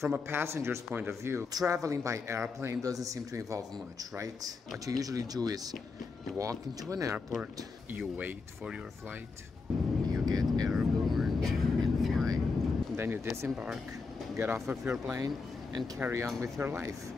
From a passenger's point of view, traveling by airplane doesn't seem to involve much, right? What you usually do is you walk into an airport, you wait for your flight, you get airborne and fly. And then you disembark, get off of your plane, and carry on with your life.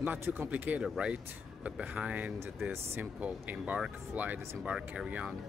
Not too complicated, right? But behind this simple embark, fly, disembark, carry on,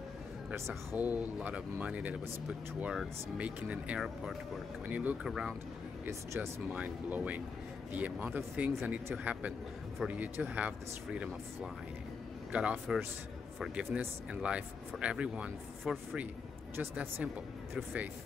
there's a whole lot of money that was put towards making an airport work. When you look around, it's just mind-blowing. The amount of things that need to happen for you to have this freedom of flying. God offers forgiveness and life for everyone for free. Just that simple, through faith.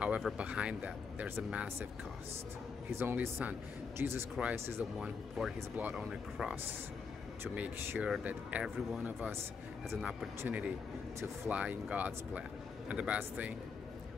However, behind that, there's a massive cost. His only Son, Jesus Christ, is the one who poured his blood on the cross to make sure that every one of us has an opportunity to fly in God's plan. And the best thing,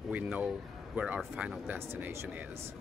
we know where our final destination is.